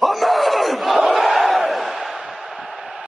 Amen.